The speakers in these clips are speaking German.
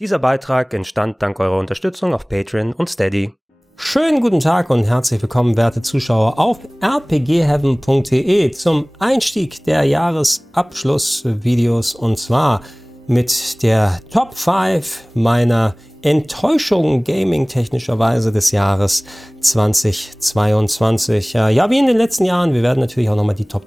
Dieser Beitrag entstand dank eurer Unterstützung auf Patreon und Steady. Schönen guten Tag und herzlich willkommen, werte Zuschauer, auf rpgheaven.de zum Einstieg der Jahresabschlussvideos und zwar mit der Top 5 meiner Enttäuschung gaming-technischerweise des Jahres 2022. Ja, wie in den letzten Jahren, wir werden natürlich auch nochmal die Top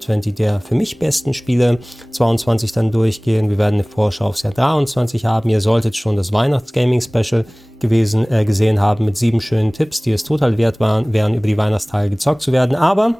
20 der für mich besten Spiele 22 dann durchgehen. Wir werden eine Vorschau aufs Jahr 23 haben. Ihr solltet schon das Weihnachts-Gaming-Special gewesen, äh, gesehen haben mit sieben schönen Tipps, die es total wert waren, wären über die Weihnachtstage gezockt zu werden. Aber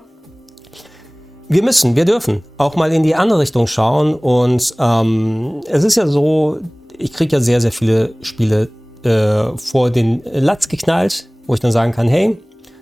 wir müssen, wir dürfen auch mal in die andere Richtung schauen. Und ähm, es ist ja so, ich kriege ja sehr, sehr viele Spiele äh, vor den Latz geknallt, wo ich dann sagen kann, hey,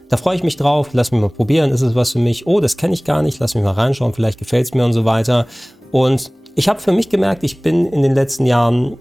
da freue ich mich drauf, lass mich mal probieren, ist es was für mich? Oh, das kenne ich gar nicht, lass mich mal reinschauen, vielleicht gefällt es mir und so weiter. Und ich habe für mich gemerkt, ich bin in den letzten Jahren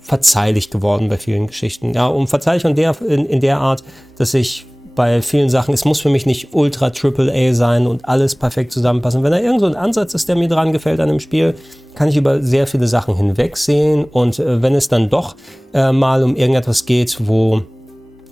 verzeihlich geworden bei vielen Geschichten. Ja, um verzeihlich in der, in, in der Art, dass ich bei vielen Sachen, es muss für mich nicht ultra Triple A sein und alles perfekt zusammenpassen. Wenn da irgend so ein Ansatz ist, der mir dran gefällt an dem Spiel, kann ich über sehr viele Sachen hinwegsehen. Und äh, wenn es dann doch äh, mal um irgendetwas geht, wo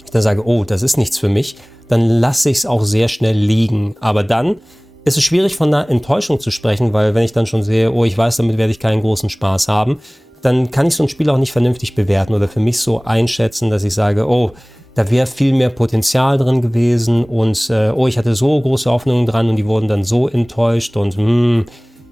ich dann sage, oh, das ist nichts für mich, dann lasse ich es auch sehr schnell liegen. Aber dann ist es schwierig von einer Enttäuschung zu sprechen, weil wenn ich dann schon sehe, oh, ich weiß, damit werde ich keinen großen Spaß haben, dann kann ich so ein Spiel auch nicht vernünftig bewerten oder für mich so einschätzen, dass ich sage, oh, da wäre viel mehr Potenzial drin gewesen und äh, oh, ich hatte so große Hoffnungen dran und die wurden dann so enttäuscht und hm,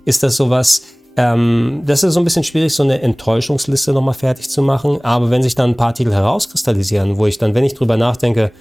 ist das sowas? Ähm, das ist so ein bisschen schwierig, so eine Enttäuschungsliste nochmal fertig zu machen, aber wenn sich dann ein paar Titel herauskristallisieren, wo ich dann, wenn ich drüber nachdenke,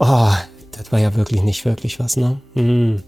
oh, das war ja wirklich nicht wirklich was, ne? Hm.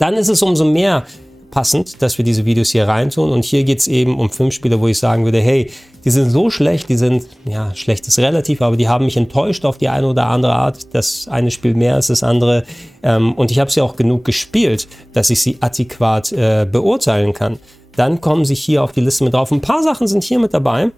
Dann ist es umso mehr passend, dass wir diese Videos hier reintun. Und hier geht es eben um fünf Spiele, wo ich sagen würde, hey, die sind so schlecht, die sind, ja, schlecht ist relativ, aber die haben mich enttäuscht auf die eine oder andere Art. Das eine Spiel mehr als das andere. Ähm, und ich habe sie auch genug gespielt, dass ich sie adäquat äh, beurteilen kann. Dann kommen sie hier auf die Liste mit drauf. Ein paar Sachen sind hier mit dabei.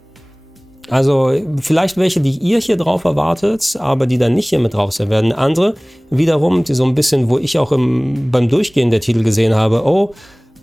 Also vielleicht welche, die ihr hier drauf erwartet, aber die dann nicht hier mit drauf sein werden. Andere wiederum, die so ein bisschen, wo ich auch im, beim Durchgehen der Titel gesehen habe, oh,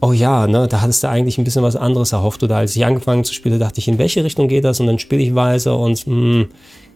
oh ja, ne, da hattest du eigentlich ein bisschen was anderes erhofft. Oder als ich angefangen zu spielen, dachte ich, in welche Richtung geht das? Und dann spiele ich weiter und mh, hm,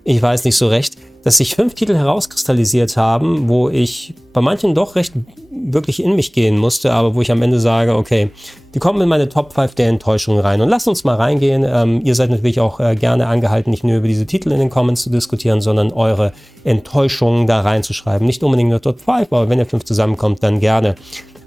ich weiß nicht so recht, dass sich fünf Titel herauskristallisiert haben, wo ich bei manchen doch recht wirklich in mich gehen musste, aber wo ich am Ende sage, okay, die kommen in meine Top 5 der Enttäuschungen rein. Und lasst uns mal reingehen. Ähm, ihr seid natürlich auch äh, gerne angehalten, nicht nur über diese Titel in den Comments zu diskutieren, sondern eure Enttäuschungen da reinzuschreiben. Nicht unbedingt nur Top 5, aber wenn ihr fünf zusammenkommt, dann gerne.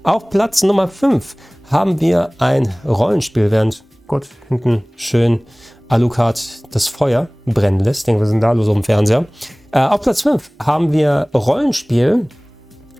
Auf Platz Nummer 5 haben wir ein Rollenspiel, während Gott hinten schön Alucard das Feuer brennen lässt. Denken wir sind da los auf dem Fernseher. Äh, auf Platz 5 haben wir Rollenspiel.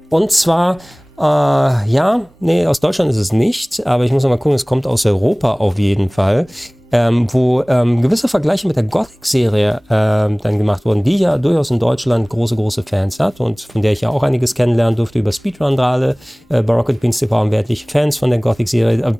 Und zwar, äh, ja, nee, aus Deutschland ist es nicht, aber ich muss noch mal gucken, es kommt aus Europa auf jeden Fall ähm, wo ähm, gewisse Vergleiche mit der Gothic-Serie ähm, dann gemacht wurden, die ja durchaus in Deutschland große, große Fans hat und von der ich ja auch einiges kennenlernen durfte über Speedrun-Drale. Äh, bei Rocket Beans TV haben wir etliche Fans von der Gothic-Serie. Äh,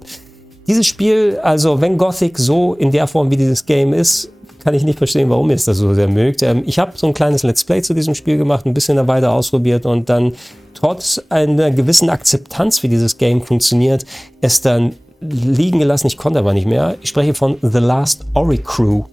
dieses Spiel, also wenn Gothic so in der Form wie dieses Game ist, kann ich nicht verstehen, warum ihr es das so sehr mögt. Ähm, ich habe so ein kleines Let's Play zu diesem Spiel gemacht, ein bisschen da weiter ausprobiert und dann trotz einer gewissen Akzeptanz, wie dieses Game funktioniert, es dann liegen gelassen. Ich konnte aber nicht mehr. Ich spreche von The Last Ori Crew.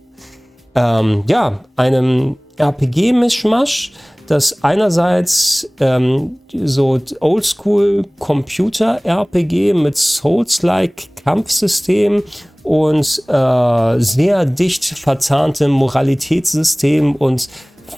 Ähm, ja, einem RPG-Mischmasch, das einerseits ähm, so Oldschool Computer-RPG mit Souls-like Kampfsystem und äh, sehr dicht verzahntem Moralitätssystem und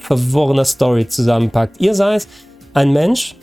verworrener Story zusammenpackt. Ihr seid ein Mensch,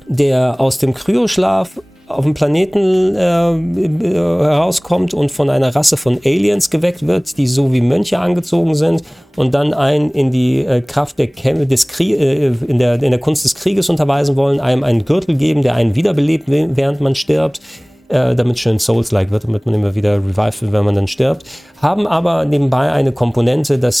der aus dem Kryoschlaf auf dem Planeten äh, äh, herauskommt und von einer Rasse von Aliens geweckt wird, die so wie Mönche angezogen sind und dann einen in die äh, Kraft der, des Krie äh, in, der, in der Kunst des Krieges unterweisen wollen, einem einen Gürtel geben, der einen wiederbelebt, während man stirbt äh, damit schön Souls-like wird, damit man immer wieder revived wenn man dann stirbt. Haben aber nebenbei eine Komponente, dass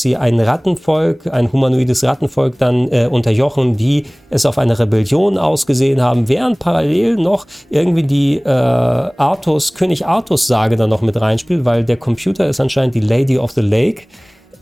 sie ein Rattenvolk, ein humanoides Rattenvolk dann äh, unterjochen, die es auf eine Rebellion ausgesehen haben, während parallel noch irgendwie die äh, Artus, König Artus-Sage dann noch mit reinspielt, weil der Computer ist anscheinend die Lady of the Lake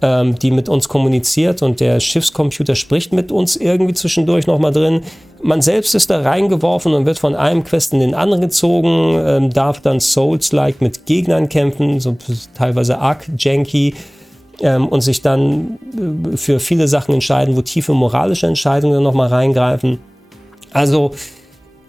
ähm, die mit uns kommuniziert und der Schiffscomputer spricht mit uns irgendwie zwischendurch nochmal drin. Man selbst ist da reingeworfen und wird von einem Quest in den anderen gezogen, ähm, darf dann Souls-like mit Gegnern kämpfen, so teilweise arg janky. ähm, und sich dann äh, für viele Sachen entscheiden, wo tiefe moralische Entscheidungen nochmal reingreifen. Also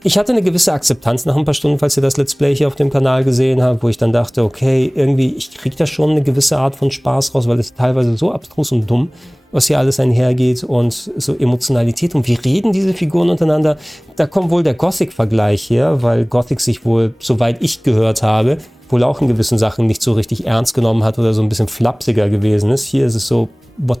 ich hatte eine gewisse Akzeptanz nach ein paar Stunden, falls ihr das Let's Play hier auf dem Kanal gesehen habt, wo ich dann dachte, okay, irgendwie, ich kriege da schon eine gewisse Art von Spaß raus, weil es teilweise so abstrus und dumm, was hier alles einhergeht und so Emotionalität und wie reden diese Figuren untereinander. Da kommt wohl der Gothic-Vergleich her, weil Gothic sich wohl, soweit ich gehört habe, wohl auch in gewissen Sachen nicht so richtig ernst genommen hat oder so ein bisschen flapsiger gewesen ist. Hier ist es so, what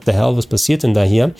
the hell, was passiert denn da hier?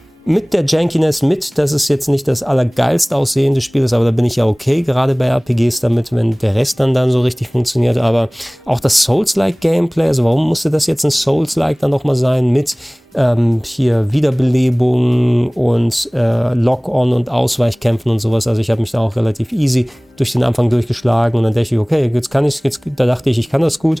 Mit der Jankiness mit, dass es jetzt nicht das allergeilst aussehende Spiel ist, aber da bin ich ja okay, gerade bei RPGs damit, wenn der Rest dann dann so richtig funktioniert, aber auch das Souls-like Gameplay, also warum musste das jetzt ein Souls-like dann nochmal sein mit ähm, hier Wiederbelebung und äh, Lock-on und Ausweichkämpfen und sowas, also ich habe mich da auch relativ easy durch den Anfang durchgeschlagen und dann dachte ich, okay, jetzt kann ich, jetzt, da dachte ich, ich kann das gut,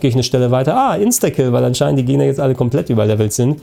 gehe ich eine Stelle weiter, ah, Instakill, weil anscheinend die Gegner jetzt alle komplett überlevelt sind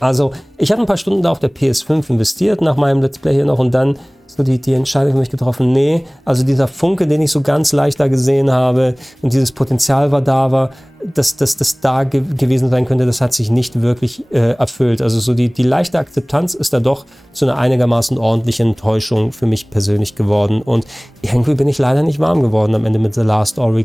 also ich habe ein paar Stunden da auf der PS5 investiert nach meinem Let's Play hier noch und dann so die, die Entscheidung für mich getroffen, nee, also dieser Funke, den ich so ganz leicht da gesehen habe und dieses Potenzial war da war, dass das dass da ge gewesen sein könnte, das hat sich nicht wirklich äh, erfüllt. Also so die, die leichte Akzeptanz ist da doch zu einer einigermaßen ordentlichen Enttäuschung für mich persönlich geworden. Und irgendwie bin ich leider nicht warm geworden am Ende mit The Last Story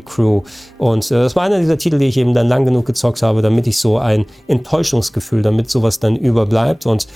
Crew. Und äh, das war einer dieser Titel, die ich eben dann lang genug gezockt habe, damit ich so ein Enttäuschungsgefühl, damit sowas dann überbleibt. Und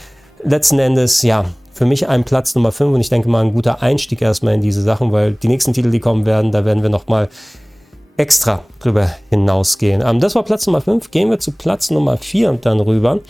letzten Endes, ja, für mich ein Platz Nummer 5 und ich denke mal ein guter Einstieg erstmal in diese Sachen, weil die nächsten Titel, die kommen werden, da werden wir nochmal extra drüber hinausgehen. Ähm, das war Platz Nummer 5. Gehen wir zu Platz Nummer 4 und dann rüber.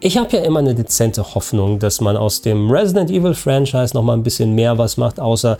Ich habe ja immer eine dezente Hoffnung, dass man aus dem Resident Evil Franchise nochmal ein bisschen mehr was macht, außer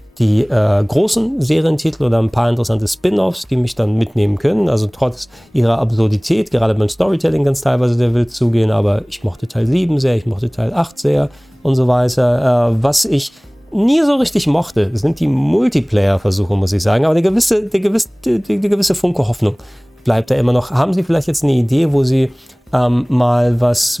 die äh, großen Serientitel oder ein paar interessante Spin-offs, die mich dann mitnehmen können. Also trotz ihrer Absurdität, gerade beim Storytelling ganz teilweise der will zugehen, aber ich mochte Teil 7 sehr, ich mochte Teil 8 sehr und so weiter. Äh, was ich nie so richtig mochte, sind die Multiplayer-Versuche, muss ich sagen. Aber die gewisse, die gewisse, die, die gewisse Funke Hoffnung bleibt da immer noch. Haben Sie vielleicht jetzt eine Idee, wo Sie ähm, mal was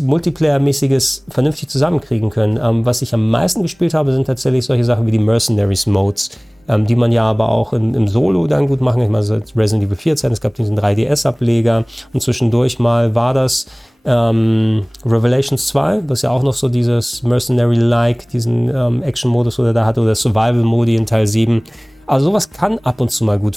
Multiplayer-mäßiges vernünftig zusammenkriegen können? Ähm, was ich am meisten gespielt habe, sind tatsächlich solche Sachen wie die Mercenaries-Modes, ähm, die man ja aber auch in, im Solo dann gut machen kann. Ich meine, seit Resident Evil 4 Zeit, es gab diesen 3DS-Ableger und zwischendurch mal war das ähm, Revelations 2, was ja auch noch so dieses Mercenary-like, diesen ähm, Action-Modus oder da hatte, oder Survival-Modi in Teil 7. Also sowas kann ab und zu mal gut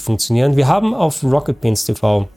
funktionieren. Wir haben auf Rocket Beans TV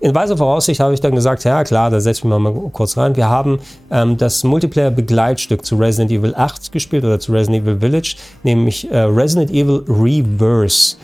in weiser Voraussicht habe ich dann gesagt, ja klar, da setze ich mich mal kurz rein. Wir haben ähm, das Multiplayer-Begleitstück zu Resident Evil 8 gespielt oder zu Resident Evil Village, nämlich äh, Resident Evil Reverse,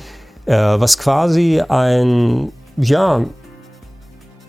äh, was quasi ein, ja,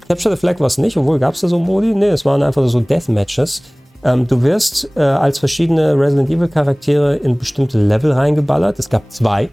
Capture the Flag war es nicht, obwohl gab es da so Modi? Ne, es waren einfach so Deathmatches. Ähm, du wirst äh, als verschiedene Resident Evil Charaktere in bestimmte Level reingeballert. Es gab zwei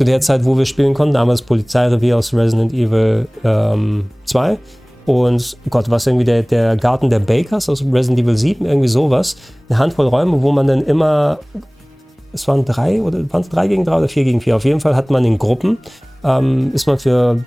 zu der Zeit, wo wir spielen konnten. Damals Polizeirevier aus Resident Evil ähm, 2. Und Gott, was irgendwie der, der Garten der Bakers aus Resident Evil 7, irgendwie sowas. Eine Handvoll Räume, wo man dann immer es waren drei oder waren es drei gegen drei oder vier gegen vier. Auf jeden Fall hat man in Gruppen, ähm, ist man für,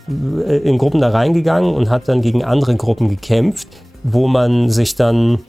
äh, in Gruppen da reingegangen und hat dann gegen andere Gruppen gekämpft, wo man sich dann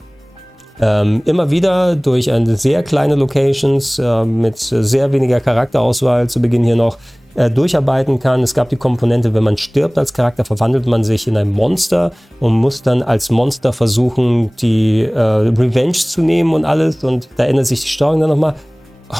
ähm, immer wieder durch eine sehr kleine Locations äh, mit sehr weniger Charakterauswahl zu Beginn hier noch äh, durcharbeiten kann. Es gab die Komponente, wenn man stirbt als Charakter, verwandelt man sich in ein Monster und muss dann als Monster versuchen, die äh, Revenge zu nehmen und alles. Und da ändert sich die Steuerung dann nochmal.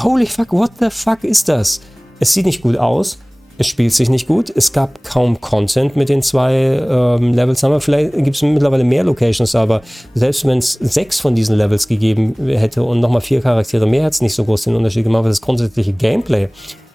Holy fuck, what the fuck ist das? Es sieht nicht gut aus. Es spielt sich nicht gut. Es gab kaum Content mit den zwei ähm, Levels. Aber vielleicht gibt es mittlerweile mehr Locations, aber selbst wenn es sechs von diesen Levels gegeben hätte und nochmal vier Charaktere mehr, hätte es nicht so groß den Unterschied gemacht, weil das grundsätzliche Gameplay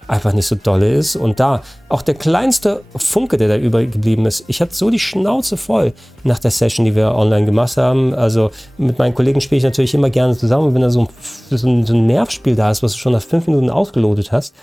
einfach nicht so dolle ist. Und da auch der kleinste Funke, der da übergeblieben ist. Ich hatte so die Schnauze voll nach der Session, die wir online gemacht haben. Also mit meinen Kollegen spiele ich natürlich immer gerne zusammen. wenn da so ein, so ein, so ein Nervspiel da ist, was du schon nach fünf Minuten ausgelotet hast,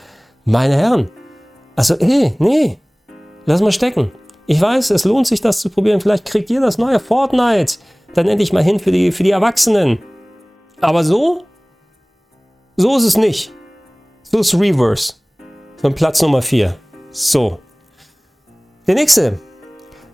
meine Herren. Also, ey, nee, lass mal stecken. Ich weiß, es lohnt sich, das zu probieren. Vielleicht kriegt ihr das neue Fortnite dann endlich mal hin für die, für die Erwachsenen. Aber so? So ist es nicht. So ist Reverse. Von Platz Nummer 4. So. Der nächste.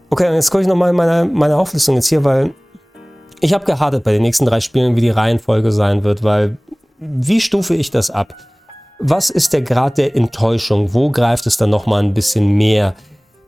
Okay, jetzt gucke ich nochmal meine, meine Auflistung jetzt hier, weil ich habe gehadert bei den nächsten drei Spielen, wie die Reihenfolge sein wird, weil wie stufe ich das ab? Was ist der Grad der Enttäuschung? Wo greift es dann nochmal ein bisschen mehr?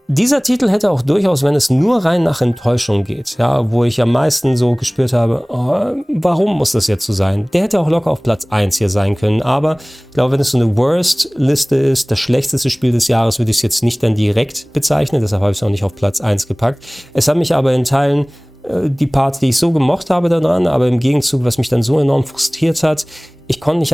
dieser Titel hätte auch durchaus, wenn es nur rein nach Enttäuschung geht, ja, wo ich am meisten so gespürt habe, oh, warum muss das jetzt so sein? Der hätte auch locker auf Platz 1 hier sein können, aber ich glaube, wenn es so eine Worst-Liste ist, das schlechteste Spiel des Jahres, würde ich es jetzt nicht dann direkt bezeichnen, deshalb habe ich es auch nicht auf Platz 1 gepackt. Es hat mich aber in Teilen die Parts, die ich so gemocht habe daran, aber im Gegenzug, was mich dann so enorm frustriert hat, ich konnte nicht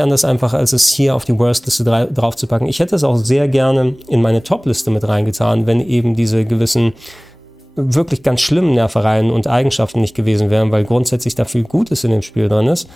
anders einfach, als es hier auf die Worst-Liste draufzupacken. Ich hätte es auch sehr gerne in meine Top-Liste mit reingetan, wenn eben diese gewissen wirklich ganz schlimmen Nervereien und Eigenschaften nicht gewesen wären, weil grundsätzlich da viel Gutes in dem Spiel drin ist.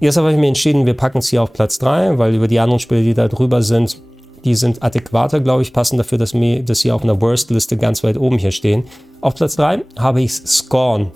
Jetzt habe ich mir entschieden, wir packen es hier auf Platz 3, weil über die anderen Spiele, die da drüber sind, die sind adäquater, glaube ich, passen dafür, dass, wir, dass sie auf einer Worst-Liste ganz weit oben hier stehen. Auf Platz 3 habe ich Scorn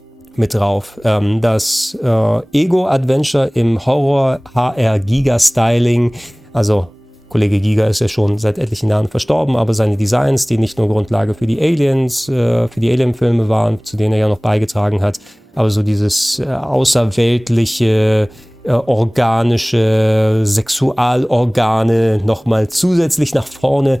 mit drauf. Ähm, das äh, Ego-Adventure im Horror-HR-Giga-Styling. Also Kollege Giga ist ja schon seit etlichen Jahren verstorben, aber seine Designs, die nicht nur Grundlage für die Aliens, äh, für die Alien-Filme waren, zu denen er ja noch beigetragen hat, aber so dieses äh, außerweltliche, äh, organische Sexualorgane nochmal zusätzlich nach vorne.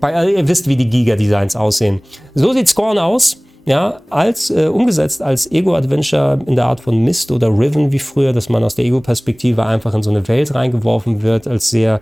Bei, also ihr wisst, wie die Giga-Designs aussehen. So sieht Scorn aus ja, als äh, umgesetzt als Ego-Adventure in der Art von Mist oder Riven wie früher, dass man aus der Ego-Perspektive einfach in so eine Welt reingeworfen wird, als sehr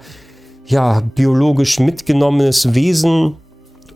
ja, biologisch mitgenommenes Wesen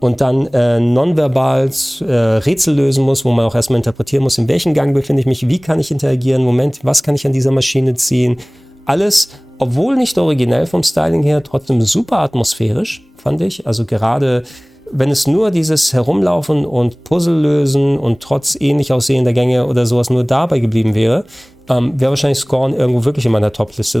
und dann äh, nonverbal äh, Rätsel lösen muss, wo man auch erstmal interpretieren muss, in welchem Gang befinde ich mich, wie kann ich interagieren, Moment, was kann ich an dieser Maschine ziehen. Alles, obwohl nicht originell vom Styling her, trotzdem super atmosphärisch, fand ich. Also gerade wenn es nur dieses Herumlaufen und Puzzle lösen und trotz ähnlich aussehender Gänge oder sowas nur dabei geblieben wäre, ähm, wäre wahrscheinlich Scorn irgendwo wirklich in meiner Top-Liste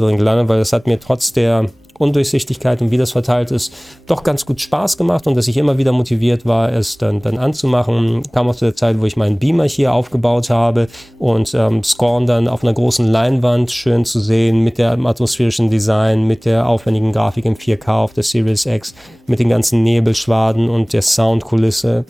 drin gelandet, weil das hat mir trotz der Undurchsichtigkeit und wie das verteilt ist, doch ganz gut Spaß gemacht und dass ich immer wieder motiviert war, es dann, dann anzumachen. Kam auch zu der Zeit, wo ich meinen Beamer hier aufgebaut habe und ähm, Scorn dann auf einer großen Leinwand schön zu sehen mit dem atmosphärischen Design, mit der aufwendigen Grafik im 4K auf der Series X, mit den ganzen Nebelschwaden und der Soundkulisse.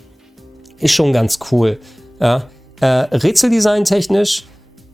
Ist schon ganz cool. Ja. Äh, Rätseldesign technisch,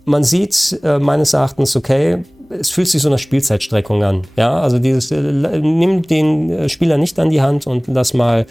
man sieht äh, meines Erachtens, okay, es fühlt sich so einer Spielzeitstreckung an. Ja, also dieses, äh, nimm den äh, Spieler nicht an die Hand und lass mal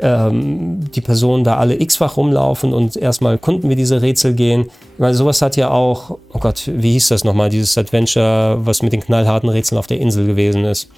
ähm, die Personen da alle x-fach rumlaufen und erstmal kunden wir diese Rätsel gehen. Weil sowas hat ja auch, oh Gott, wie hieß das nochmal, dieses Adventure, was mit den knallharten Rätseln auf der Insel gewesen ist.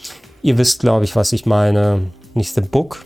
Ihr wisst, glaube ich, was ich meine. Nicht The Book,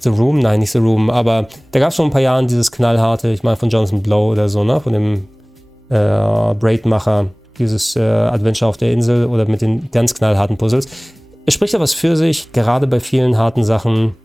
The Room, nein, nicht The Room, aber da gab es vor ein paar Jahren dieses knallharte, ich meine von Jonathan Blow oder so, ne, von dem äh, Braidmacher dieses äh, Adventure auf der Insel oder mit den ganz knallharten Puzzles. Es spricht aber was für sich, gerade bei vielen harten Sachen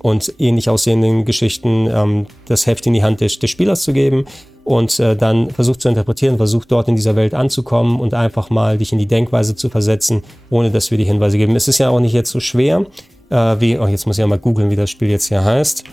und ähnlich aussehenden Geschichten, ähm, das Heft in die Hand des, des Spielers zu geben und äh, dann versucht zu interpretieren, versucht dort in dieser Welt anzukommen und einfach mal dich in die Denkweise zu versetzen, ohne dass wir die Hinweise geben. Es ist ja auch nicht jetzt so schwer, äh, wie, oh, jetzt muss ich ja mal googeln, wie das Spiel jetzt hier heißt.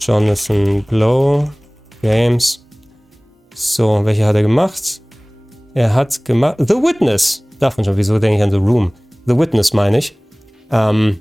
Jonathan Blow Games. So, welche hat er gemacht? Er hat gemacht. The Witness. Darf man schon, wieso denke ich an The Room? The Witness meine ich. Ähm,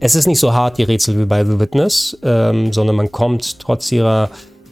es ist nicht so hart, die Rätsel wie bei The Witness, ähm, sondern man kommt trotz ihrer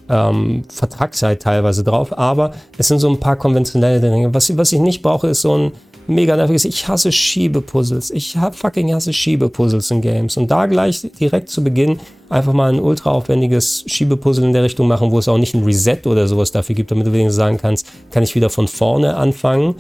ähm, Vertragszeit teilweise drauf. Aber es sind so ein paar konventionelle Dinge. Was, was ich nicht brauche, ist so ein mega nerviges. Ich hasse Schiebepuzzles. Ich hab fucking hasse Schiebepuzzles in Games. Und da gleich direkt zu Beginn einfach mal ein ultra aufwendiges Schiebepuzzle in der Richtung machen, wo es auch nicht ein Reset oder sowas dafür gibt, damit du wenigstens sagen kannst, kann ich wieder von vorne anfangen.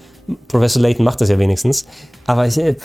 Professor Layton macht das ja wenigstens. Aber ich, äh,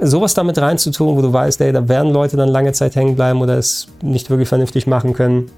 sowas damit reinzutun, wo du weißt, ey, da werden Leute dann lange Zeit hängen bleiben oder es nicht wirklich vernünftig machen können,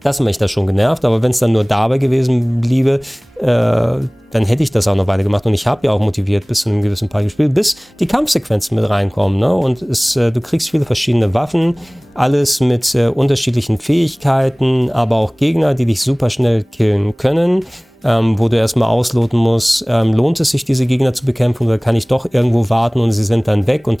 das hat mich da schon genervt, aber wenn es dann nur dabei gewesen bliebe, äh, dann hätte ich das auch noch weiter gemacht. Und ich habe ja auch motiviert bis zu einem gewissen Part gespielt, bis die Kampfsequenzen mit reinkommen. Ne? Und es, äh, du kriegst viele verschiedene Waffen, alles mit äh, unterschiedlichen Fähigkeiten, aber auch Gegner, die dich super schnell killen können. Ähm, wo du erstmal ausloten musst, ähm, lohnt es sich, diese Gegner zu bekämpfen oder kann ich doch irgendwo warten und sie sind dann weg und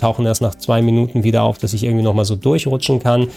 tauchen erst nach zwei Minuten wieder auf, dass ich irgendwie nochmal so durchrutschen kann.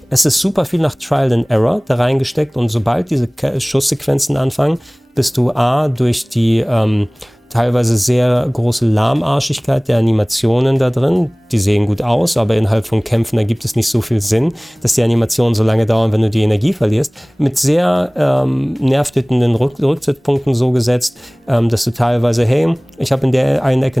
Es ist super viel nach Trial and Error da reingesteckt und sobald diese Schusssequenzen anfangen, bist du A durch die ähm, teilweise sehr große Lahmarschigkeit der Animationen da drin. Die sehen gut aus, aber innerhalb von Kämpfen ergibt es nicht so viel Sinn, dass die Animationen so lange dauern, wenn du die Energie verlierst. Mit sehr ähm, nervtötenden Rück Rücksitzpunkten so gesetzt, ähm, dass du teilweise, hey, ich habe in der einen Ecke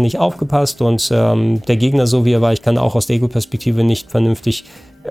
nicht aufgepasst und ähm, der Gegner so wie er war, ich kann auch aus der Ego-Perspektive nicht vernünftig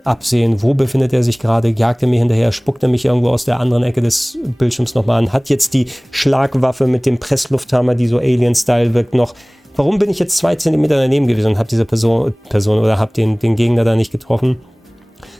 absehen, wo befindet er sich gerade, jagt er mir hinterher, spuckt er mich irgendwo aus der anderen Ecke des Bildschirms nochmal an, hat jetzt die Schlagwaffe mit dem Presslufthammer, die so Alien-Style wirkt, noch. Warum bin ich jetzt zwei Zentimeter daneben gewesen und habe diese Person, Person oder habe den, den Gegner da nicht getroffen?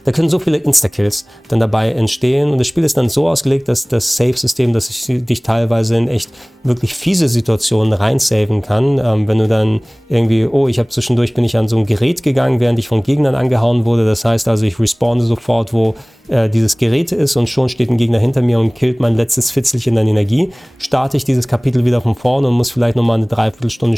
Da können so viele Insta-Kills dann dabei entstehen und das Spiel ist dann so ausgelegt, dass das Save-System, dass ich dich teilweise in echt wirklich fiese Situationen reinsaven kann. Ähm, wenn du dann irgendwie, oh, ich habe zwischendurch bin ich an so ein Gerät gegangen, während ich von Gegnern angehauen wurde. Das heißt also, ich respawne sofort, wo äh, dieses Gerät ist und schon steht ein Gegner hinter mir und killt mein letztes Fitzelchen an Energie. Starte ich dieses Kapitel wieder von vorne und muss vielleicht nochmal eine Dreiviertelstunde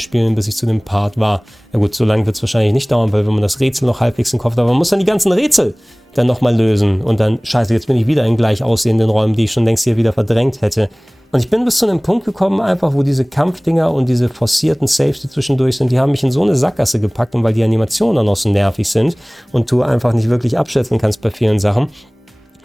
spielen, bis ich zu dem Part war. Na gut, so lange wird es wahrscheinlich nicht dauern, weil wenn man das Rätsel noch halbwegs im Kopf hat, aber man muss dann die ganzen Rätsel dann nochmal lösen und dann, scheiße, jetzt bin ich wieder in gleich aussehenden Räumen, die ich schon längst hier wieder verdrängt hätte. Und ich bin bis zu einem Punkt gekommen, einfach, wo diese Kampfdinger und diese forcierten Saves, die zwischendurch sind, die haben mich in so eine Sackgasse gepackt und weil die Animationen dann auch so nervig sind und du einfach nicht wirklich abschätzen kannst bei vielen Sachen,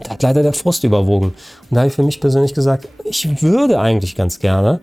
da hat leider der Frust überwogen. Und da habe ich für mich persönlich gesagt, ich würde eigentlich ganz gerne,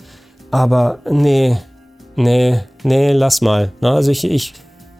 aber nee, nee, nee, lass mal. Also ich, ich,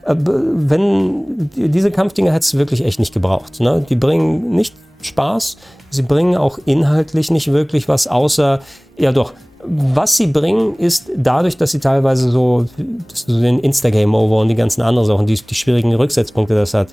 wenn diese Kampfdinger hättest du wirklich echt nicht gebraucht. Ne? Die bringen nicht Spaß. Sie bringen auch inhaltlich nicht wirklich was, außer, ja doch, was sie bringen, ist dadurch, dass sie teilweise so, so den Insta-Game-Over und die ganzen anderen Sachen, die, die schwierigen Rücksetzpunkte das hat,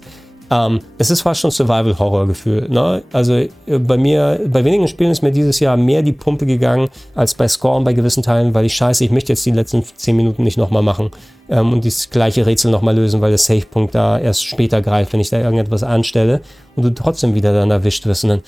ähm, es ist fast schon Survival-Horror-Gefühl. Ne? Also äh, bei mir, bei wenigen Spielen ist mir dieses Jahr mehr die Pumpe gegangen als bei Scorn bei gewissen Teilen, weil ich scheiße, ich möchte jetzt die letzten 10 Minuten nicht nochmal machen ähm, und das gleiche Rätsel nochmal lösen, weil der Save-Punkt da erst später greift, wenn ich da irgendetwas anstelle und du trotzdem wieder dann erwischt wirst und dann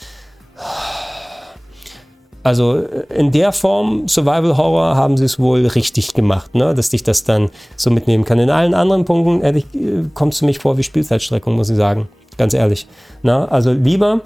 also äh, in der Form Survival Horror haben sie es wohl richtig gemacht, ne? dass dich das dann so mitnehmen kann. In allen anderen Punkten ehrlich, äh, kommt es für mich vor wie Spielzeitstreckung, muss ich sagen. Ganz ehrlich. Ne? Also lieber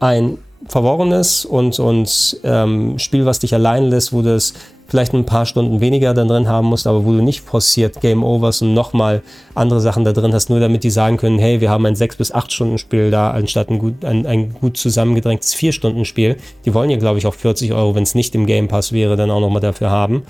ein verworrenes und, und ähm, Spiel, was dich allein lässt, wo das vielleicht ein paar Stunden weniger dann drin haben musst, aber wo du nicht forciert Game Overs und nochmal andere Sachen da drin hast, nur damit die sagen können, hey, wir haben ein 6 bis 8 Stunden Spiel da, anstatt ein gut, ein, ein gut zusammengedrängtes 4 Stunden Spiel. Die wollen ja, glaube ich, auch 40 Euro, wenn es nicht im Game Pass wäre, dann auch nochmal dafür haben.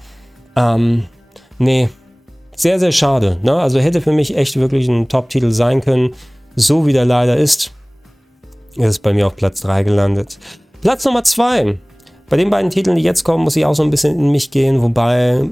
Ähm, nee, sehr, sehr schade. Ne? Also hätte für mich echt wirklich ein Top-Titel sein können. So wie der leider ist, ist bei mir auf Platz 3 gelandet. Platz Nummer 2 bei den beiden Titeln, die jetzt kommen, muss ich auch so ein bisschen in mich gehen, wobei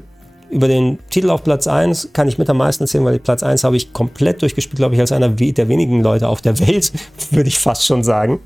über den Titel auf Platz 1 kann ich mit am meisten erzählen, weil Platz 1 habe ich komplett durchgespielt, glaube ich, als einer der wenigen Leute auf der Welt, würde ich fast schon sagen.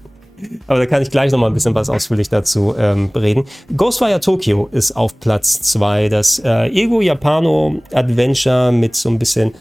Aber da kann ich gleich nochmal ein bisschen was ausführlich dazu ähm, reden. Ghostwire Tokyo ist auf Platz 2. Das äh, Ego Japano Adventure mit so ein bisschen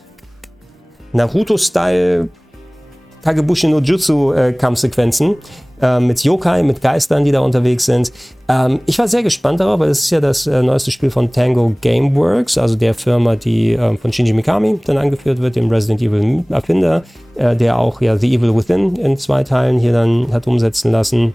Naruto-Style Kagebushi no Jutsu äh, Kampfsequenzen äh, mit Yokai, mit Geistern, die da unterwegs sind. Ähm, ich war sehr gespannt darauf, weil es ist ja das äh, neueste Spiel von Tango Gameworks, also der Firma, die äh, von Shinji Mikami dann angeführt wird, dem Resident Evil Erfinder, äh, der auch ja The Evil Within in zwei Teilen hier dann hat umsetzen lassen.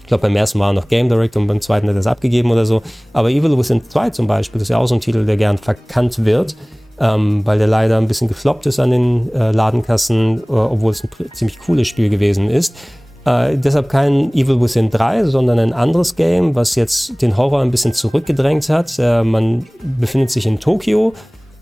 Ich glaube, beim ersten war er noch Game Director und beim zweiten hat er es abgegeben oder so. Aber Evil Within 2 zum Beispiel ist ja auch so ein Titel, der gern verkannt wird ähm, weil der leider ein bisschen gefloppt ist an den äh, Ladenkassen, äh, obwohl es ein ziemlich cooles Spiel gewesen ist. Äh, deshalb kein Evil Within 3, sondern ein anderes Game, was jetzt den Horror ein bisschen zurückgedrängt hat. Äh, man befindet sich in Tokio,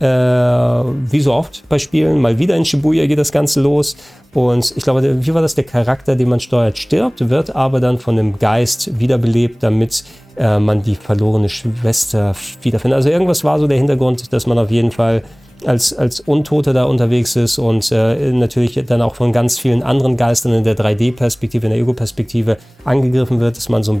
äh, wie so oft bei Spielen. Mal wieder in Shibuya geht das Ganze los. Und ich glaube, wie war das? Der Charakter, den man steuert, stirbt, wird aber dann von einem Geist wiederbelebt, damit äh, man die verlorene Schwester wiederfindet. Also irgendwas war so der Hintergrund, dass man auf jeden Fall als, als Untote da unterwegs ist und äh, natürlich dann auch von ganz vielen anderen Geistern in der 3D-Perspektive, in der Ego-Perspektive angegriffen wird, dass man so ein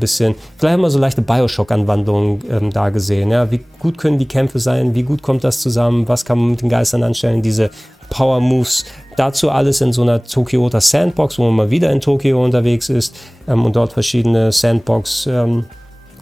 bisschen, vielleicht mal so leichte Bioshock-Anwandlungen ähm, da gesehen. Ja? Wie gut können die Kämpfe sein? Wie gut kommt das zusammen? Was kann man mit den Geistern anstellen? Diese Power-Moves. Dazu alles in so einer Tokyoter Sandbox, wo man mal wieder in Tokio unterwegs ist ähm, und dort verschiedene Sandbox- ähm,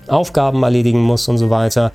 erledigen muss und so weiter.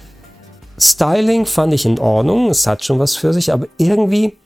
Styling fand ich in Ordnung, es hat schon was für sich, aber irgendwie,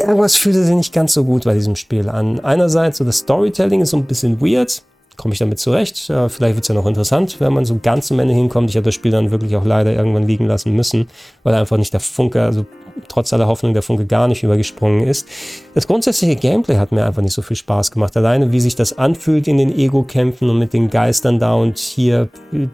irgendwas fühlte sich nicht ganz so gut bei diesem Spiel an. Einerseits, so das Storytelling ist so ein bisschen weird, komme ich damit zurecht. Ja, vielleicht wird es ja noch interessant, wenn man so ganz zum Ende hinkommt. Ich habe das Spiel dann wirklich auch leider irgendwann liegen lassen müssen, weil einfach nicht der Funke, also trotz aller Hoffnung der Funke gar nicht übergesprungen ist. Das grundsätzliche Gameplay hat mir einfach nicht so viel Spaß gemacht. Alleine wie sich das anfühlt in den Ego-Kämpfen und mit den Geistern da und hier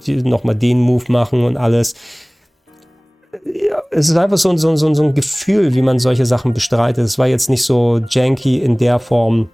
nochmal den Move machen und alles. Ja, es ist einfach so, so, so, so ein Gefühl, wie man solche Sachen bestreitet. Es war jetzt nicht so janky in der Form,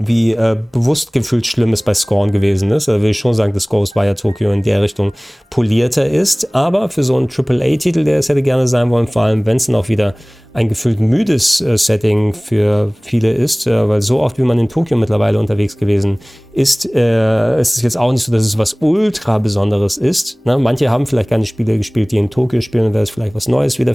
wie äh, bewusst gefühlt schlimm es bei Scorn gewesen ist. Da will ich schon sagen, dass Ghostwire Tokyo in der Richtung polierter ist. Aber für so einen AAA-Titel, der es hätte gerne sein wollen, vor allem wenn es dann auch wieder ein gefühlt müdes äh, Setting für viele ist, äh, weil so oft wie man in Tokio mittlerweile unterwegs gewesen ist, äh, ist es jetzt auch nicht so, dass es was ultra Besonderes ist. Ne? Manche haben vielleicht keine Spiele gespielt, die in Tokio spielen, und wäre es vielleicht was Neues wieder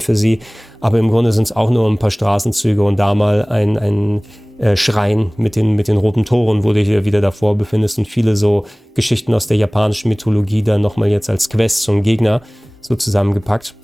für sie. Aber im Grunde sind es auch nur ein paar Straßenzüge und da mal ein, ein äh, Schrein mit den, mit den roten Toren, wo du hier wieder davor befindest und viele so Geschichten aus der japanischen Mythologie dann nochmal jetzt als Quest zum Gegner so zusammengepackt.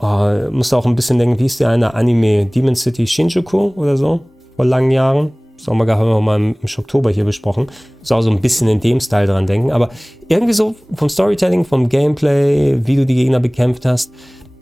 Oh, musste auch ein bisschen denken, wie ist der eine Anime? Demon City Shinjuku oder so? Vor langen Jahren. Sommer haben wir mal im, Oktober hier besprochen. So so ein bisschen in dem Style dran denken. Aber irgendwie so vom Storytelling, vom Gameplay, wie du die Gegner bekämpft hast,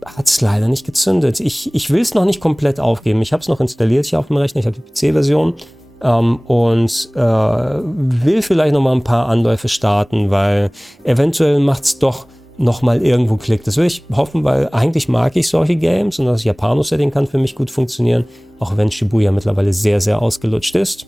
hat es leider nicht gezündet. Ich, ich will es noch nicht komplett aufgeben. Ich habe es noch installiert hier auf dem Rechner. Ich habe die PC-Version. Ähm, und äh, will vielleicht noch mal ein paar Anläufe starten, weil eventuell macht es doch nochmal irgendwo klickt. Das würde ich hoffen, weil eigentlich mag ich solche Games und das Japano-Setting kann für mich gut funktionieren, auch wenn Shibuya mittlerweile sehr, sehr ausgelutscht ist.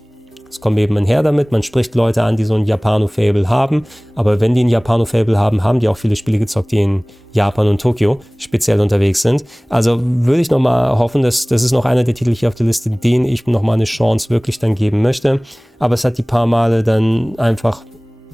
Es kommt eben einher damit, man spricht Leute an, die so ein Japano-Fable haben, aber wenn die ein Japano-Fable haben, haben die auch viele Spiele gezockt, die in Japan und Tokio speziell unterwegs sind. Also würde ich nochmal hoffen, dass das ist noch einer der Titel hier auf der Liste, den ich nochmal eine Chance wirklich dann geben möchte. Aber es hat die paar Male dann einfach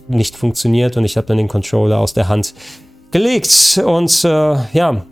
nicht funktioniert und ich habe dann den Controller aus der Hand gelegt. Und äh, ja,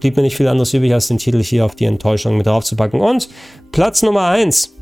blieb mir nicht viel anderes übrig, als den Titel hier auf die Enttäuschung mit draufzupacken. Und Platz Nummer 1.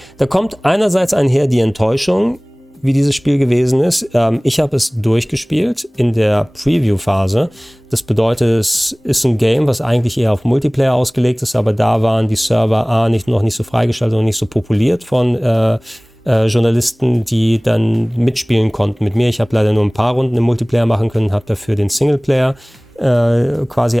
Da kommt einerseits einher die Enttäuschung, wie dieses Spiel gewesen ist. Ähm, ich habe es durchgespielt in der Preview-Phase. Das bedeutet, es ist ein Game, was eigentlich eher auf Multiplayer ausgelegt ist, aber da waren die Server A nicht, noch nicht so freigeschaltet und nicht so populiert von äh, äh, Journalisten, die dann mitspielen konnten mit mir. Ich habe leider nur ein paar Runden im Multiplayer machen können, habe dafür den Singleplayer äh, quasi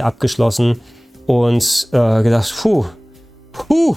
abgeschlossen und äh, gedacht, puh, puh,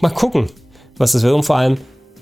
mal gucken, was das wird. Und vor allem,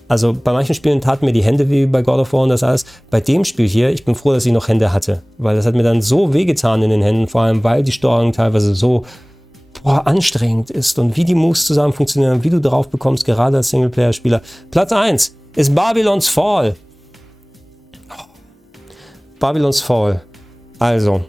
also bei manchen Spielen taten mir die Hände wie bei God of War und das alles. Bei dem Spiel hier, ich bin froh, dass ich noch Hände hatte, weil das hat mir dann so wehgetan in den Händen, vor allem weil die Steuerung teilweise so boah, anstrengend ist und wie die Moves zusammen funktionieren, wie du drauf bekommst, gerade als Singleplayer-Spieler. Platz 1 ist Babylons Fall. Babylons Fall. Also,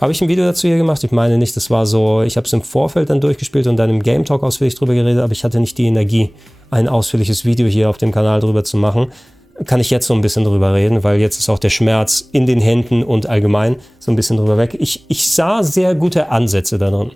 habe ich ein Video dazu hier gemacht? Ich meine nicht, das war so, ich habe es im Vorfeld dann durchgespielt und dann im Game Talk ausführlich drüber geredet, aber ich hatte nicht die Energie, ein ausführliches Video hier auf dem Kanal drüber zu machen. Kann ich jetzt so ein bisschen drüber reden, weil jetzt ist auch der Schmerz in den Händen und allgemein so ein bisschen drüber weg. Ich, ich sah sehr gute Ansätze darin.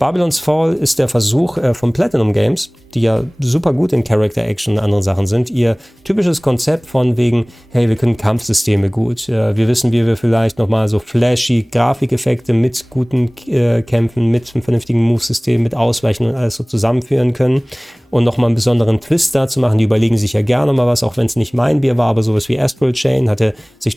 Babylon's Fall ist der Versuch äh, von Platinum Games, die ja super gut in Character Action und anderen Sachen sind, ihr typisches Konzept von wegen, hey, wir können Kampfsysteme gut, äh, wir wissen, wie wir vielleicht nochmal so flashy Grafikeffekte mit guten äh, Kämpfen, mit einem vernünftigen Move-System, mit Ausweichen und alles so zusammenführen können und nochmal einen besonderen Twist da zu machen. Die überlegen sich ja gerne mal was, auch wenn es nicht mein Bier war, aber sowas wie Astral Chain hatte sich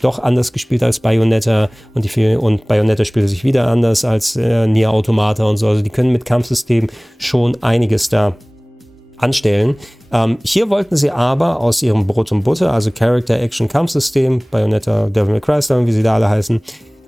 doch anders gespielt als Bayonetta und, die, und Bayonetta spielte sich wieder anders als äh, Nier Automata und so. Also die können mit Kampfsystemen schon einiges da anstellen. Ähm, hier wollten sie aber aus ihrem Brot und Butter, also Character Action Kampfsystem, Bayonetta, Devil May Cry, wie sie da alle heißen,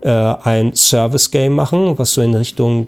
äh, ein Service Game machen, was so in Richtung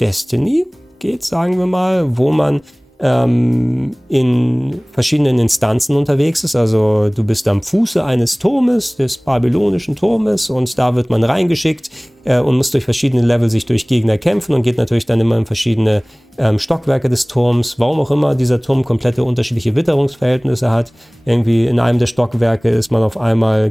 Destiny geht, sagen wir mal, wo man in verschiedenen Instanzen unterwegs ist. Also du bist am Fuße eines Turmes, des babylonischen Turmes und da wird man reingeschickt äh, und muss durch verschiedene Level sich durch Gegner kämpfen und geht natürlich dann immer in verschiedene ähm, Stockwerke des Turms. Warum auch immer dieser Turm komplette unterschiedliche Witterungsverhältnisse hat. Irgendwie in einem der Stockwerke ist man auf einmal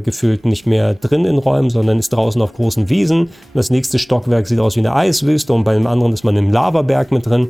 gefühlt nicht mehr drin in Räumen, sondern ist draußen auf großen Wiesen. Das nächste Stockwerk sieht aus wie eine Eiswüste und bei dem anderen ist man im Lavaberg mit drin.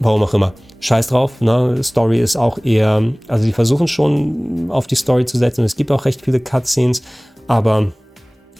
Warum auch immer scheiß drauf. Ne? Story ist auch eher, also die versuchen schon auf die Story zu setzen. Es gibt auch recht viele Cutscenes, aber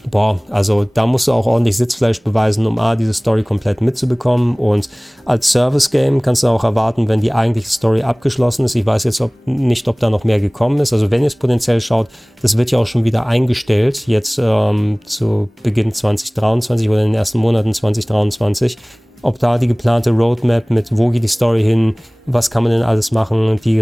boah, also da musst du auch ordentlich Sitzfleisch beweisen, um A, diese Story komplett mitzubekommen. Und als Service-Game kannst du auch erwarten, wenn die eigentliche Story abgeschlossen ist. Ich weiß jetzt ob, nicht, ob da noch mehr gekommen ist. Also wenn ihr es potenziell schaut, das wird ja auch schon wieder eingestellt, jetzt ähm, zu Beginn 2023 oder in den ersten Monaten 2023 ob da die geplante Roadmap mit wo geht die Story hin, was kann man denn alles machen, die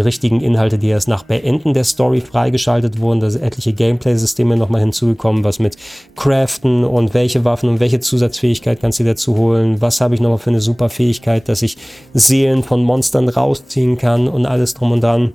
richtigen Inhalte, die erst nach Beenden der Story freigeschaltet wurden, da sind etliche Gameplay-Systeme nochmal hinzugekommen, was mit Craften und welche Waffen und welche Zusatzfähigkeit kannst du dazu holen, was habe ich nochmal für eine super Fähigkeit, dass ich Seelen von Monstern rausziehen kann und alles drum und dran.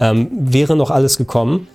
ähm, wäre noch alles gekommen.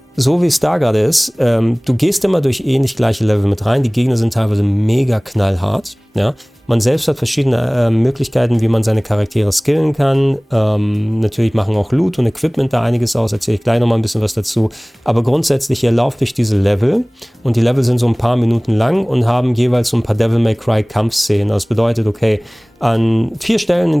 So wie es da gerade ist, ähm, du gehst immer durch ähnlich gleiche Level mit rein. Die Gegner sind teilweise mega knallhart. Ja? Man selbst hat verschiedene äh, Möglichkeiten, wie man seine Charaktere skillen kann. Ähm, natürlich machen auch Loot und Equipment da einiges aus, erzähle ich gleich nochmal ein bisschen was dazu. Aber grundsätzlich, ihr lauft durch diese Level und die Level sind so ein paar Minuten lang und haben jeweils so ein paar Devil May Cry Kampfszenen. Das bedeutet, okay, an vier Stellen in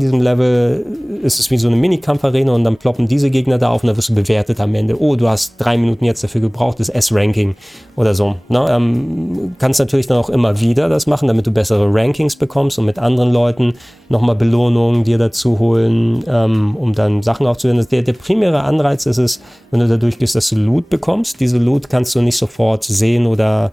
diesem Level ist es wie so eine Minikampfarena und dann ploppen diese Gegner da auf und dann wirst du bewertet am Ende. Oh, du hast drei Minuten jetzt dafür gebraucht, das S-Ranking oder so. Na, ähm, kannst natürlich dann auch immer wieder das machen, damit du bessere Rankings bekommst und mit anderen Leuten nochmal Belohnungen dir dazu holen, ähm, um dann Sachen aufzuhören. Der, der primäre Anreiz ist es, wenn du da durchgehst, dass du Loot bekommst. Diese Loot kannst du nicht sofort sehen oder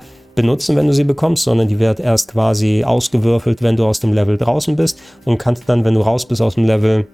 benutzen, wenn du sie bekommst, sondern die wird erst quasi ausgewürfelt, wenn du aus dem Level draußen bist und kannst dann, wenn du raus bist aus dem Level,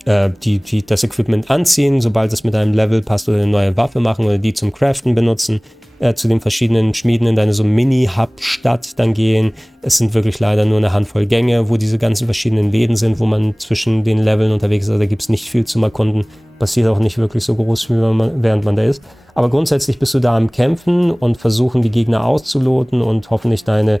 äh, die, die, das Equipment anziehen, sobald es mit deinem Level passt oder eine neue Waffe machen oder die zum Craften benutzen äh, zu den verschiedenen Schmieden in deine so Mini-Hub-Stadt dann gehen. Es sind wirklich leider nur eine Handvoll Gänge, wo diese ganzen verschiedenen Läden sind, wo man zwischen den Leveln unterwegs ist. Also da gibt es nicht viel zum Erkunden. Passiert auch nicht wirklich so groß, wie man, während man da ist. Aber grundsätzlich bist du da am Kämpfen und versuchen, die Gegner auszuloten und hoffentlich deine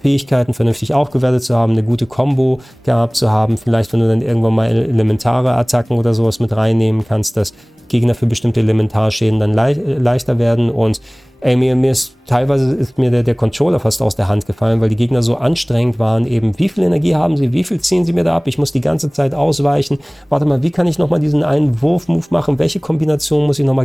Fähigkeiten vernünftig aufgewertet zu haben, eine gute Combo gehabt zu haben. Vielleicht, wenn du dann irgendwann mal elementare Attacken oder sowas mit reinnehmen kannst, dass Gegner für bestimmte Elementarschäden dann le leichter werden und Ey, mir, mir ist teilweise ist mir der, der Controller fast aus der Hand gefallen, weil die Gegner so anstrengend waren. Eben, wie viel Energie haben sie? Wie viel ziehen sie mir da ab? Ich muss die ganze Zeit ausweichen. Warte mal, wie kann ich nochmal diesen einen Wurf-Move machen? Welche Kombination muss ich nochmal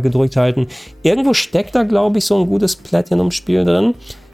gedrückt halten? Irgendwo steckt da, glaube ich, so ein gutes Platinum-Spiel drin.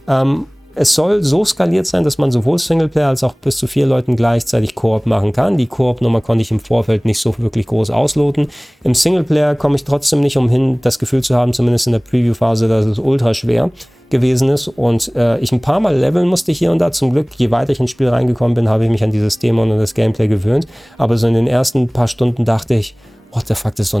Ähm, es soll so skaliert sein, dass man sowohl Singleplayer als auch bis zu vier Leuten gleichzeitig Koop machen kann. Die Koop-Nummer konnte ich im Vorfeld nicht so wirklich groß ausloten. Im Singleplayer komme ich trotzdem nicht umhin, das Gefühl zu haben, zumindest in der Preview-Phase, dass es ultra schwer gewesen ist und äh, ich ein paar Mal leveln musste hier und da. Zum Glück, je weiter ich ins Spiel reingekommen bin, habe ich mich an dieses Thema und an das Gameplay gewöhnt. Aber so in den ersten paar Stunden dachte ich, what the fuck, das ist doch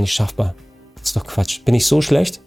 nicht schaffbar. Das ist doch Quatsch. Bin ich so schlecht?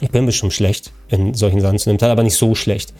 Ich bin bestimmt schlecht in solchen Sachen zu dem Teil, aber nicht so schlecht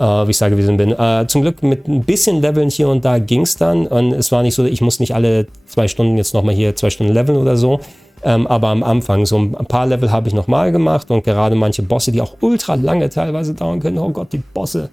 äh, wie ich da gewesen bin. Äh, zum Glück mit ein bisschen Leveln hier und da ging es dann. Und es war nicht so, ich muss nicht alle zwei Stunden jetzt nochmal hier zwei Stunden leveln oder so. Ähm, aber am Anfang, so ein paar Level habe ich nochmal gemacht und gerade manche Bosse, die auch ultra lange teilweise dauern können. Oh Gott, die Bosse,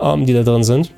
ähm, die da drin sind.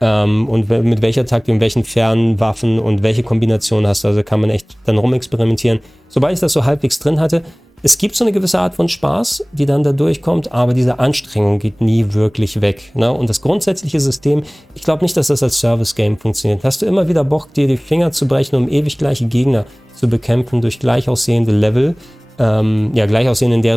Ähm, und mit welcher Taktik und welchen Fernwaffen und welche Kombination hast du. Also kann man echt dann rumexperimentieren. Sobald ich das so halbwegs drin hatte, es gibt so eine gewisse Art von Spaß, die dann da durchkommt, aber diese Anstrengung geht nie wirklich weg. Ne? Und das grundsätzliche System, ich glaube nicht, dass das als Service-Game funktioniert. Hast du immer wieder Bock, dir die Finger zu brechen, um ewig gleiche Gegner zu bekämpfen durch gleich aussehende Level? Ähm, ja, gleich aussehen in der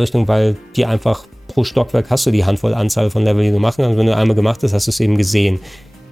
Richtung, weil die einfach pro Stockwerk hast du die Handvoll Anzahl von Level, die du machen kannst. Wenn du einmal gemacht hast, hast du es eben gesehen.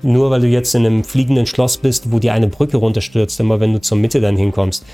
Nur weil du jetzt in einem fliegenden Schloss bist, wo dir eine Brücke runterstürzt, immer wenn du zur Mitte dann hinkommst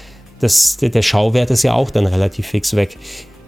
das, der Schauwert ist ja auch dann relativ fix weg.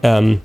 Ähm,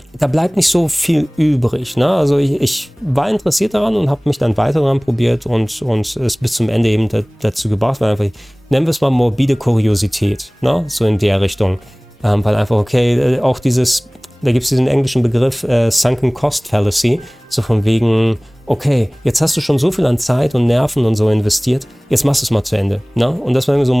da bleibt nicht so viel übrig. Ne? Also ich, ich, war interessiert daran und habe mich dann weiter daran probiert und, und es bis zum Ende eben da, dazu gebracht, weil einfach, nennen wir es mal morbide Kuriosität, ne? so in der Richtung. Ähm, weil einfach, okay, äh, auch dieses, da gibt es diesen englischen Begriff äh, Sunken Cost Fallacy, so von wegen, okay, jetzt hast du schon so viel an Zeit und Nerven und so investiert, jetzt machst du es mal zu Ende. Ne? Und das war irgendwie so ein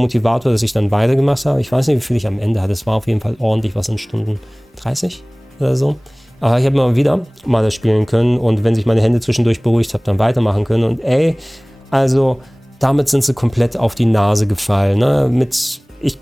Motivator, dass ich dann weitergemacht habe. Ich weiß nicht, wie viel ich am Ende hatte. Es war auf jeden Fall ordentlich was in Stunden 30 oder so. Aber ich habe mal wieder mal das spielen können und wenn sich meine Hände zwischendurch beruhigt habe, dann weitermachen können. Und ey, also damit sind sie komplett auf die Nase gefallen. Ne? Mit ich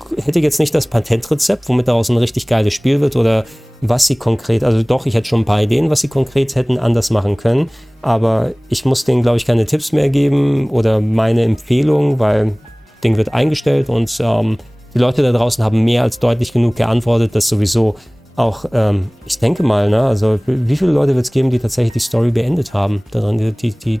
hätte jetzt nicht das Patentrezept, womit daraus ein richtig geiles Spiel wird oder was sie konkret, also doch, ich hätte schon ein paar Ideen, was sie konkret hätten anders machen können, aber ich muss denen, glaube ich, keine Tipps mehr geben oder meine Empfehlung, weil Ding wird eingestellt und ähm, die Leute da draußen haben mehr als deutlich genug geantwortet, dass sowieso auch, ähm, ich denke mal, ne, also wie viele Leute wird es geben, die tatsächlich die Story beendet haben, darin, die, die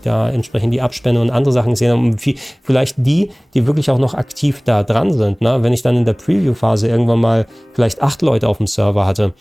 da entsprechend die Abspende und andere Sachen gesehen haben, und vielleicht die, die wirklich auch noch aktiv da dran sind. Ne? Wenn ich dann in der Preview-Phase irgendwann mal vielleicht acht Leute auf dem Server hatte,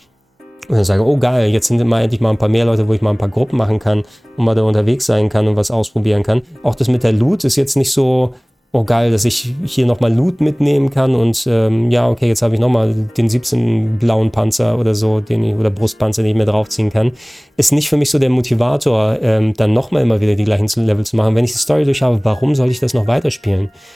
und dann sage, oh geil, jetzt sind immer endlich mal ein paar mehr Leute, wo ich mal ein paar Gruppen machen kann und mal da unterwegs sein kann und was ausprobieren kann. Auch das mit der Loot ist jetzt nicht so, oh geil, dass ich hier nochmal Loot mitnehmen kann und ähm, ja, okay, jetzt habe ich nochmal den 17 blauen Panzer oder so, den ich, oder Brustpanzer, den ich mir draufziehen kann, ist nicht für mich so der Motivator, ähm, dann nochmal immer wieder die gleichen Level zu machen. Wenn ich die Story durch habe, warum soll ich das noch weiterspielen?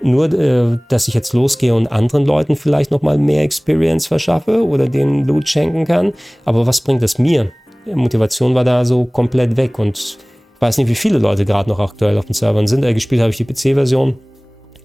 nur, äh, dass ich jetzt losgehe und anderen Leuten vielleicht nochmal mehr Experience verschaffe oder den Loot schenken kann. Aber was bringt es mir? Motivation war da so komplett weg und ich weiß nicht, wie viele Leute gerade noch aktuell auf den Servern sind. Äh, gespielt habe ich die PC-Version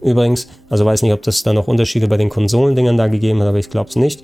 übrigens. Also weiß nicht, ob das da noch Unterschiede bei den Konsolendingern da gegeben hat, aber ich glaube es nicht.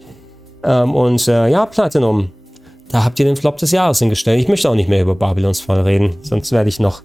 Ähm, und äh, ja, Platinum. Da habt ihr den Flop des Jahres hingestellt. Ich möchte auch nicht mehr über Babylons Fall reden, sonst werde ich noch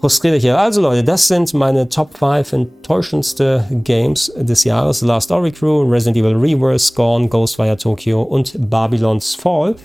frustriert hier. Also Leute, das sind meine Top 5 enttäuschendste Games des Jahres. Last Story Crew, Resident Evil Reverse, Gone, Ghostwire Tokyo und Babylon's Fall.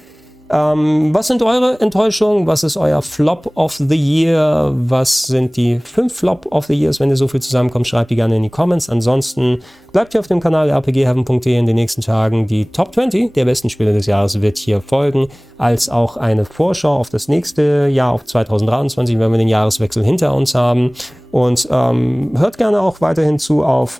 Ähm, was sind eure Enttäuschungen? Was ist euer Flop of the Year? Was sind die fünf Flop of the Years? Wenn ihr so viel zusammenkommt, schreibt die gerne in die Comments. Ansonsten bleibt hier auf dem Kanal rpgheaven.de in den nächsten Tagen. Die Top 20 der besten Spiele des Jahres wird hier folgen, als auch eine Vorschau auf das nächste Jahr, auf 2023, wenn wir den Jahreswechsel hinter uns haben. Und ähm, hört gerne auch weiterhin zu auf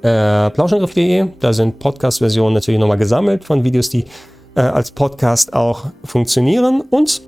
äh, plauschangriff.de. Da sind Podcast-Versionen natürlich nochmal gesammelt von Videos, die äh, als Podcast auch funktionieren. Und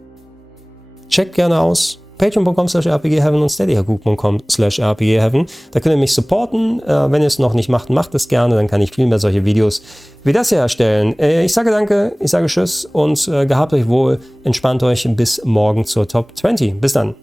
checkt gerne aus patreon.com slash rpgheaven und steadyhaku.com slash rpgheaven. Da könnt ihr mich supporten. Äh, wenn ihr es noch nicht macht, macht es gerne. Dann kann ich viel mehr solche Videos wie das hier erstellen. Äh, ich sage danke, ich sage tschüss und gehabt euch wohl. Entspannt euch bis morgen zur Top 20. Bis dann.